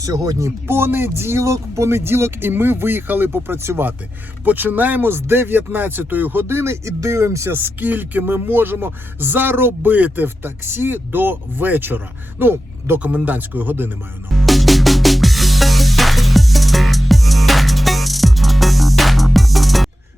Сьогодні понеділок, понеділок, і ми виїхали попрацювати. Починаємо з 19 години і дивимося, скільки ми можемо заробити в таксі до вечора. Ну, до комендантської години маю на увазі.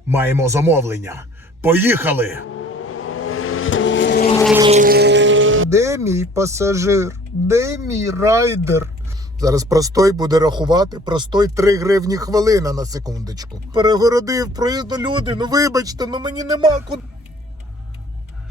Маємо замовлення. Поїхали! Де мій пасажир? Де мій райдер? Зараз простой буде рахувати, простой 3 гривні хвилина на секундочку. Перегородив проїзду люди, ну вибачте, ну мені нема куди.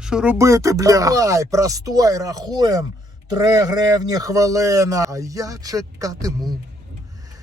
Що робити, бля? Давай, простой, рахуємо. 3 гривні хвилина. А я чекатиму.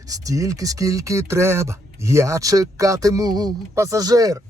Стільки, скільки треба. Я чекатиму. Пасажир.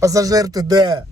Пасажир ти де?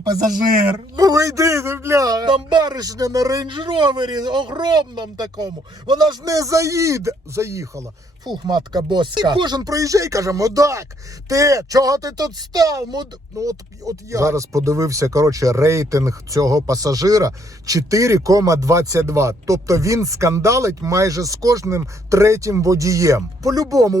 Пасажир, ну вийди, ти, бля. Там баришня на рейндж-ровері, огромному такому. Вона ж не заїде. Заїхала. Фух, матка боска. І кожен проїжджає і каже, мудак, ти, чого ти тут став? Муд... Ну от, от я. Зараз подивився, коротше, рейтинг цього пасажира 4,22. Тобто він скандалить майже з кожним третім водієм. По-любому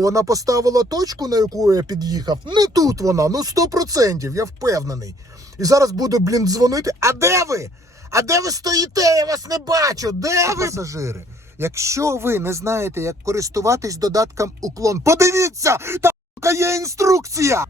вона поставила точку, на яку я під'їхав. Не тут вона, ну 100%, я впевнений. І зараз буду, блін, дзвонити. А де ви? А де ви стоїте? Я вас не бачу. Де ви? Пасажири. Якщо ви не знаєте, як користуватись додатком уклон, подивіться! Там є інструкція!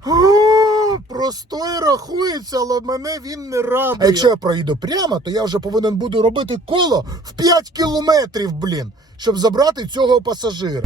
Простой рахується, але мене він не радує. А якщо я проїду прямо, то я вже повинен буду робити коло в 5 кілометрів, блін, щоб забрати цього пасажира.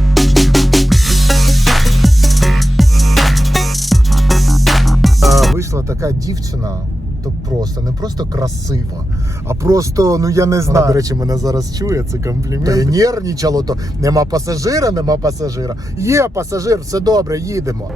Вийшла така дівчина. То просто не просто красива, а просто, ну я не знаю. Вона, до речі, мене зараз чує, це комплімент. То я нервничало, то нема пасажира, нема пасажира. Є пасажир, все добре, їдемо.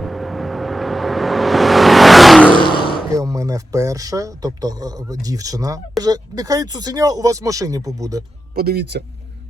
У мене вперше, тобто е, дівчина. Каже, нехай цуценя у вас в машині побуде. Подивіться.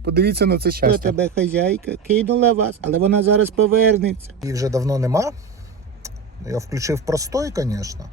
Подивіться на це щастя. тебе хазяйка кинула вас, але вона зараз повернеться. Її вже давно нема. Я включив простой, звісно.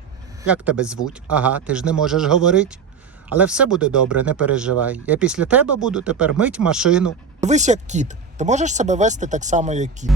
Як тебе звуть? Ага, ти ж не можеш говорити. Але все буде добре, не переживай. Я після тебе буду тепер мить машину. Дивись, як кіт. Ти можеш себе вести так само, як кіт.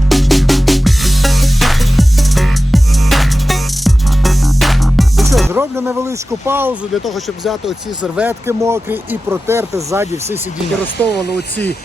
Ну що, зроблю невеличку паузу для того, щоб взяти оці серветки мокрі і протерти ззаді всі сидіння. Використовували оці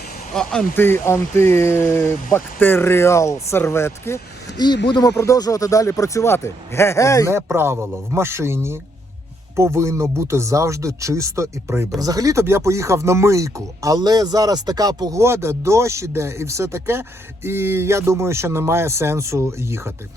анти, антибактеріал серветки. І будемо продовжувати далі працювати. Гей! Одне правило в машині повинно бути завжди чисто і прибрано. Взагалі то б я поїхав на мийку, але зараз така погода, дощ іде і все таке. І я думаю, що немає сенсу їхати.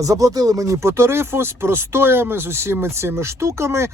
Заплатили мені по тарифу з простоями, з усіма цими штуками.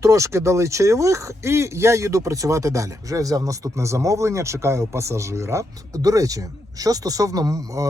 Трошки дали чайових, і я їду працювати далі. Вже взяв наступне замовлення, чекаю пасажира. До речі, що стосовно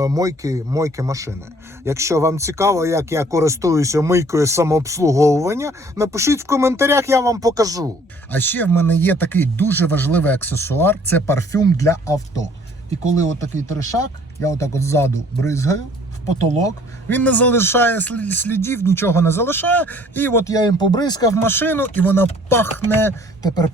мойки, мойки машини, якщо вам цікаво, як я користуюся мийкою самообслуговування, напишіть в коментарях, я вам покажу. А ще в мене є такий дуже важливий аксесуар це парфюм для авто. І коли отакий тришак, я отак от ззаду бризгаю потолок, він не залишає слі- слідів, нічого не залишає. І от я їм побризкав машину, і вона пахне. Тепер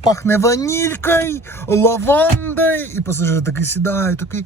пахне ванількою, лавандою. І пасажир такий сідає, такий.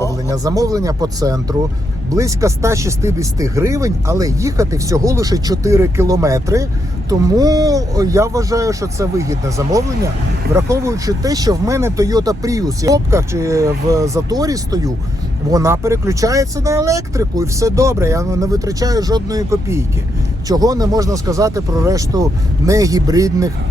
Замовлення замовлення по центру близько 160 гривень, але їхати всього лише 4 кілометри. Тому я вважаю, що це вигідне замовлення, враховуючи те, що в мене Toyota Prius. В пробках чи в заторі стою, вона переключається на електрику, і все добре. Я не витрачаю жодної копійки. Чого не можна сказати про решту негібридних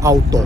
авто.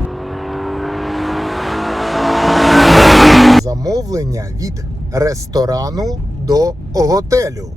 Замовлення від ресторану до готелю.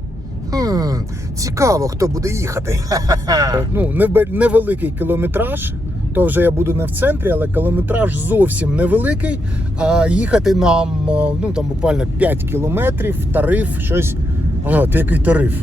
Хм, цікаво, хто буде їхати. ну, невеликий кілометраж. То вже я буду не в центрі, але кілометраж зовсім невеликий. А їхати нам е, ну там буквально 5 кілометрів, тариф, щось. А, от який тариф?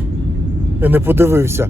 Я не подивився.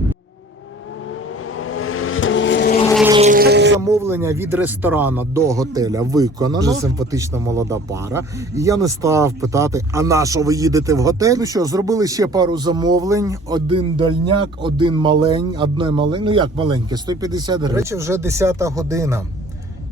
Замовлення від ресторану до готеля виконано. Дуже симпатична молода пара. І я не став питати: а на що ви їдете в готель? Ну що, зробили ще пару замовлень: один дальняк, один малень, одне маленьке. Ну як маленьке, 150 гривень. До речі, вже 10 година.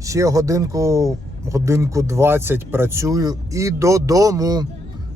Ще годинку годинку 20 працюю і додому.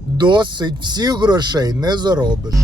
Досить всіх грошей не заробиш.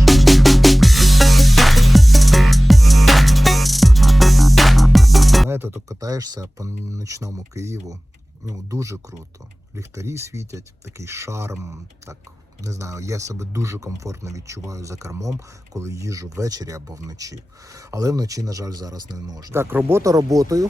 Знаєте, то катаєшся по ночному Києву. Ну, дуже круто. Ліхтарі світять, такий шарм. Так, не знаю, я себе дуже комфортно відчуваю за кермом, коли їжджу ввечері або вночі. Але вночі, на жаль, зараз не можна. Так, робота роботою,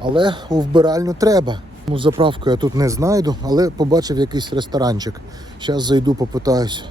але у вбиральню треба. Ну, заправку я тут не знайду, але побачив якийсь ресторанчик. Зараз зайду, попитаюсь.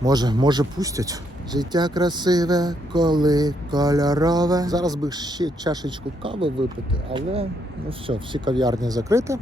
Може, може пустять? Життя красиве, коли кольорове. Зараз би ще чашечку кави випити, але ну все, всі кав'ярні закриті.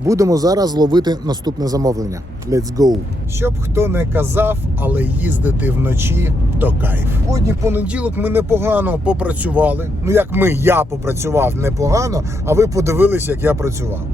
Будемо зараз ловити наступне замовлення. Let's go! Щоб хто не казав, але їздити вночі то кайф. Сьогодні понеділок ми непогано попрацювали. Ну як ми, я попрацював непогано, а ви подивились, як я працював.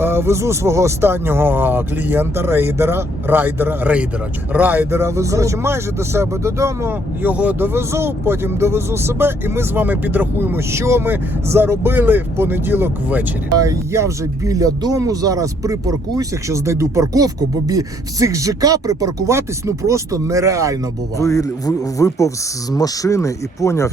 Е, Везу свого останнього клієнта, рейдера, райдера, рейдера, райдера везу Короче, майже до себе додому. Його довезу, потім довезу себе, і ми з вами підрахуємо, що ми заробили в понеділок ввечері. А я вже біля дому зараз припаркуюсь, якщо знайду парковку, бо бі в цих ЖК припаркуватись ну просто нереально буває. Ви, ви випав з машини і поняв,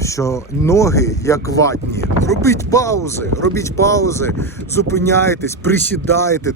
що ноги як ватні. Робіть паузи, робіть паузи, зупиняйтесь, присідайте,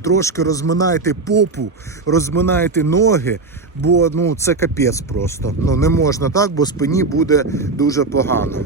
трошки розминайте попу, розминайте ноги, бо ну це капець просто. Ну не можна так, бо спині буде дуже погано.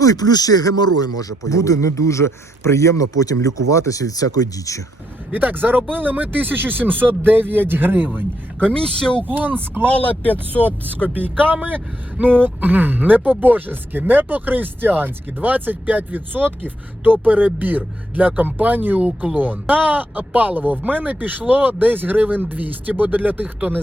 Ну і плюс ще геморой може появитися. Буде не дуже приємно потім лікуватися від всякої дічі. І так, заробили ми 1709 гривень. Комісія уклон склала 500 з копійками. Ну, не по-божески, не по-християнськи. 25% то перебір для компанії Уклон. На паливо в мене пішло десь гривень 200, бо для тих, хто не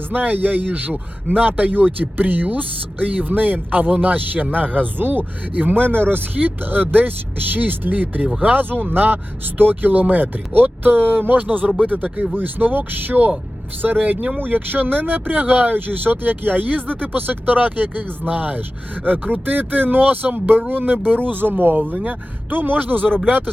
знає, я їжджу на Toyota Prius, і в неї, а вона ще на газу. І в мене розхід е, десь 6 літрів газу на 100 кілометрів. От е, можна зробити такий висновок, що в середньому, якщо не напрягаючись, от як я, їздити по секторах, яких знаєш, е, крутити носом, беру, не беру замовлення, то можна заробляти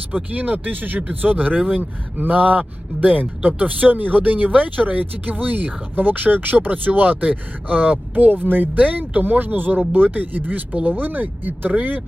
спокійно 1500 гривень на день. Тобто в 7 годині вечора я тільки виїхав. Ну, якщо, якщо працювати е, повний день, то можна заробити і 2,5, і 3,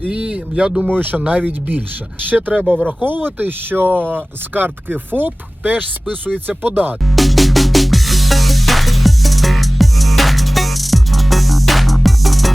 і я думаю, що навіть більше. Ще треба враховувати, що з картки ФОП теж списується податок.